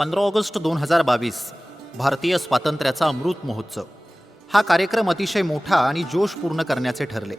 पंधरा ऑगस्ट दोन हजार बावीस भारतीय स्वातंत्र्याचा अमृत महोत्सव. हा कार्यक्रम अतिशय मोठा आणि जोशपूर्ण करण्याचे ठरले.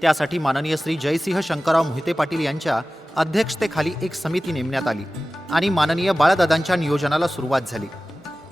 त्यासाठी माननीय श्री जयसिंह शंकरराव मोहिते पाटील यांच्या अध्यक्षतेखाली एक समिती नेमण्यात आली आणि माननीय बाळदादांच्या नियोजनाला सुरुवात झाली.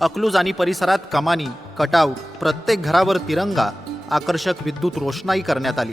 अकलूज आणि परिसरात कमानी कटाव प्रत्येक घरावर तिरंगा आकर्षक विद्युत रोषणाई करण्यात आली.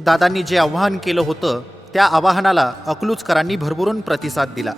दादांनी जे आव्हान केलं होतं त्या आवाहनाला अकलूजकरांनी भरभरून प्रतिसाद दिला.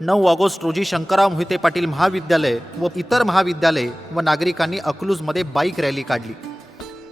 नऊ ऑगस्ट रोजी शंकरराव मोहिते पाटील महाविद्यालय व इतर महाविद्यालय व नागरिकांनी अकलूजमध्ये बाईक रॅली काढली.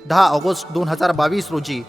दहा ऑगस्ट दोन हजार बावीस रोजी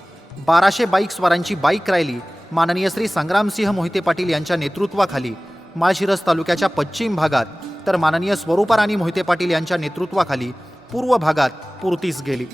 बाराशे बाईक स्वारांची बाईक रॅली माननीय श्री संग्रामसिंह मोहिते पाटील यांच्या नेतृत्वाखाली माळशिरस तालुक्याच्या पश्चिम भागात तर माननीय स्वरूपाराणी मोहिते पाटील यांच्या नेतृत्वाखाली पूर्व भागात पुरतीस गेली.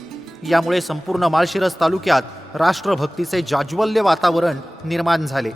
यामुळे संपूर्ण माळशिरस तालुक्यात राष्ट्रभक्तीचे जाज्वल्य वातावरण निर्माण झाले.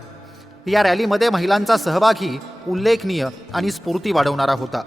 या रॅलीमध्ये महिलांचा सहभागही उल्लेखनीय आणि स्फूर्ती वाढवणारा होता.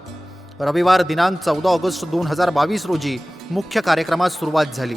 रविवार दिनांक चौदा ऑगस्ट दोन हजार बावीस रोजी मुख्य कार्यक्रमास सुरुवात झाली.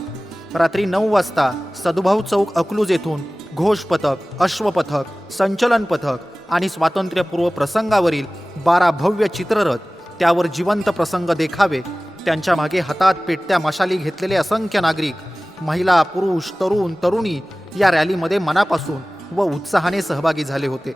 रात्री नऊ वाजता सदुभाऊ चौक अकलूज येथून घोष पथक अश्वपथक संचलन पथक आणि स्वातंत्र्यपूर्व प्रसंगावरील बारा भव्य चित्ररथ त्यावर जिवंत प्रसंग देखावे त्यांच्या मागे हातात पेटत्या मशाली घेतलेले असंख्य नागरिक महिला पुरुष तरुण तरुणी या रॅलीमध्ये मनापासून व उत्साहाने सहभागी झाले होते.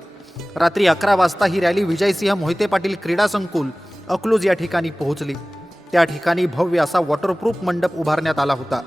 रात्री अकरा वाजता ही रॅली विजयसिंह मोहिते पाटील क्रीडा संकुल अकलूज या ठिकाणी पोहोचली. त्या ठिकाणी भव्य असा वॉटरप्रूफ मंडप उभारण्यात आला होता.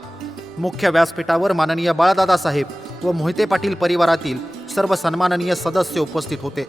मुख्य व्यासपीठावर माननीय बाळदादा साहेब व मोहिते पाटील परिवारातील सर्व सन्माननीय सदस्य उपस्थित होते.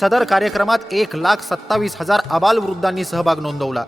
सदर कार्यक्रमात एक लाख सत्तावीस हजार अबाल वृद्धांनी सहभाग नोंदवला.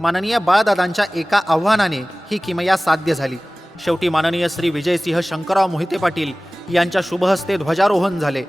माननीय बाळदादांच्या एका आव्हानाने ही किमया साध्य झाली. शेवटी माननीय श्री विजयसिंह शंकरराव मोहिते पाटील यांच्या शुभहस्ते ध्वजारोहण झाले.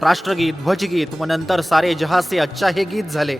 राष्ट्रगीत ध्वजगीत व नंतर सारे जहासे अच्छा हे गीत झाले.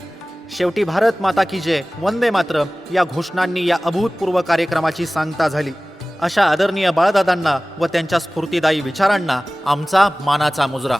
शेवटी भारत माता की जय वंदे मात्र या घोषणांनी या अभूतपूर्व कार्यक्रमाची सांगता झाली. अशा आदरणीय बाळदादांना व त्यांच्या स्फूर्तिदायी विचारांना आमचा मानाचा मुजरा.